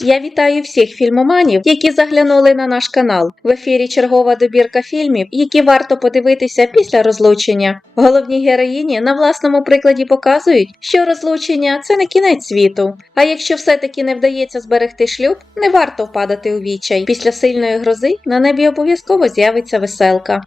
Я вітаю всіх фільмоманів, які заглянули на наш канал. В ефірі чергова добірка фільмів, які варто подивитися після розлучення. Головні героїні на власному прикладі показують, що розлучення це не кінець світу. А якщо все-таки не вдається зберегти шлюб, не варто впадати у відчай. Після сильної грози на небі обов'язково з'явиться веселка.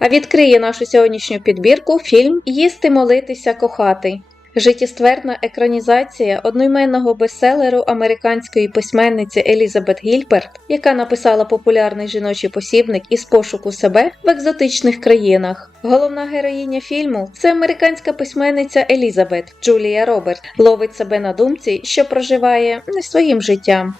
А відкриє нашу сьогоднішню підбірку фільм Їсти, молитися, кохати. Життєстверна екранізація одноіменного бестселеру американської письменниці Елізабет Гільберт, яка написала популярний жіночий посібник із пошуку себе в екзотичних країнах. Головна героїня фільму це американська письменниця Елізабет Джулія Роберт. Ловить себе на думці, що проживає не своїм життям.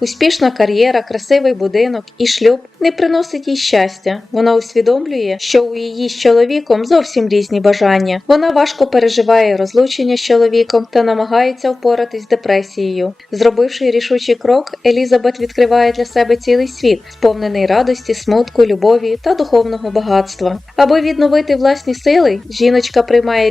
Успішна кар'єра, красивий будинок і шлюб не приносить їй щастя. Вона усвідомлює, що у її з чоловіком зовсім різні бажання. Вона важко переживає розлучення з чоловіком та намагається впоратись з депресією. Зробивши рішучий крок, Елізабет відкриває для себе цілий світ, сповнений радості, смутку, любові та духовного багатства. Аби відновити власні сили, жіночка приймає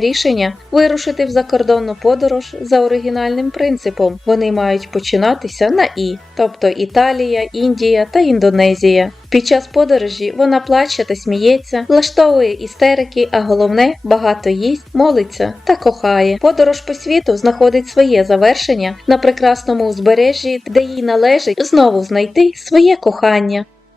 рішення вирушити в закордонну подорож за оригінальним принципом. Вони мають починатися на І, тобто Італія, Індія та Індонезія. Під час подорожі вона плаче та сміється, влаштовує істерики, а головне багато їсть, молиться та кохає. Подорож по світу знаходить своє завершення на прекрасному узбережжі, де їй належить знову знайти своє кохання.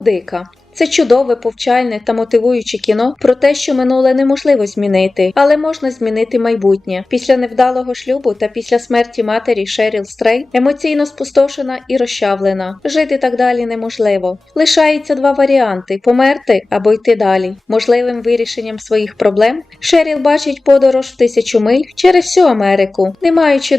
Дика. Це чудове, повчальне та мотивуюче кіно про те, що минуле неможливо змінити, але можна змінити майбутнє. Після невдалого шлюбу та після смерті матері Шеріл Стрей емоційно спустошена і розчавлена. Жити так далі неможливо. Лишається два варіанти: померти або йти далі. Можливим вирішенням своїх проблем Шеріл бачить подорож в тисячу миль через всю Америку. Не маючи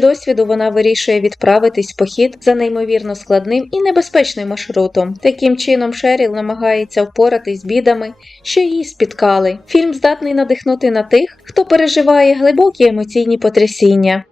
досвіду, вона вирішує відправитись в похід за неймовірно складним і небезпечним маршрутом. Таким чином, Шеріл намагається впоратись з бідами, що її спіткали. Фільм здатний надихнути на тих, хто переживає глибокі емоційні потрясіння.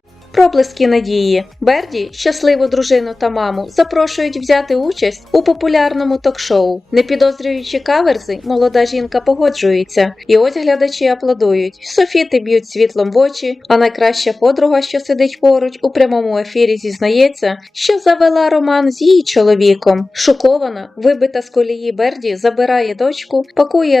Проблиски надії Берді, щасливу дружину та маму, запрошують взяти участь у популярному ток-шоу. Не підозрюючи каверзи, молода жінка погоджується, і ось глядачі аплодують. Софіти б'ють світлом в очі, а найкраща подруга, що сидить поруч, у прямому ефірі зізнається, що завела роман з її чоловіком. Шокована, вибита з колії Берді, забирає дочку, пакує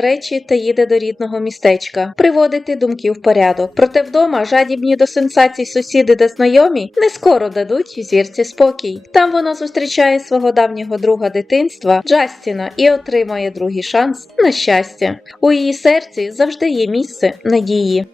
речі та їде до рідного містечка, приводити думки в порядок. Проте вдома жадібні до сенсацій сусіди та знайомі не скоро дадуть зірці спокій. Там вона зустрічає свого давнього друга дитинства Джастіна і отримає другий шанс на щастя. У її серці завжди є місце надії.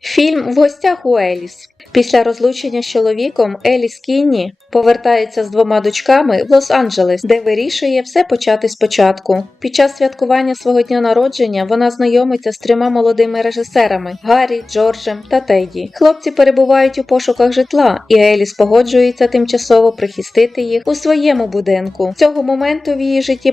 Фільм в гостях у Еліс. Після розлучення з чоловіком Еліс Кінні повертається з двома дочками в Лос-Анджелес, де вирішує все почати спочатку. Під час святкування свого дня народження вона знайомиться з трьома молодими режисерами Гаррі, Джорджем та Теді. Хлопці перебувають у пошуках житла, і Еліс погоджується тимчасово прихистити їх у своєму будинку. Цього моменту в її житті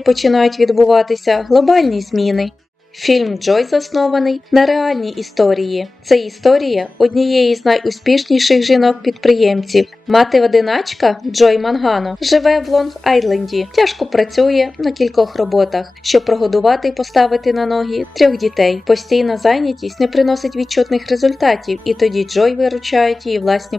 починають відбуватися глобальні зміни. Фільм Джой заснований на реальній історії. Це історія однієї з найуспішніших жінок-підприємців. Мати одиначка Джой Мангано живе в Лонг-Айленді, тяжко працює на кількох роботах, щоб прогодувати і поставити на ноги трьох дітей. Постійна зайнятість не приносить відчутних результатів, і тоді Джой виручають її власні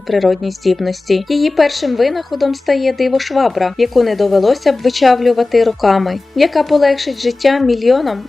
природні здібності. Її першим винаходом стає диво швабра, яку не довелося б вичавлювати руками, яка полегшить життя мільйонам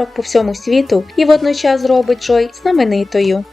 домогосподарок по всьому світу і водночас зробить Джой знаменитою.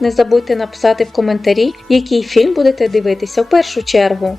Не забудьте написати в коментарі, який фільм будете дивитися в першу чергу.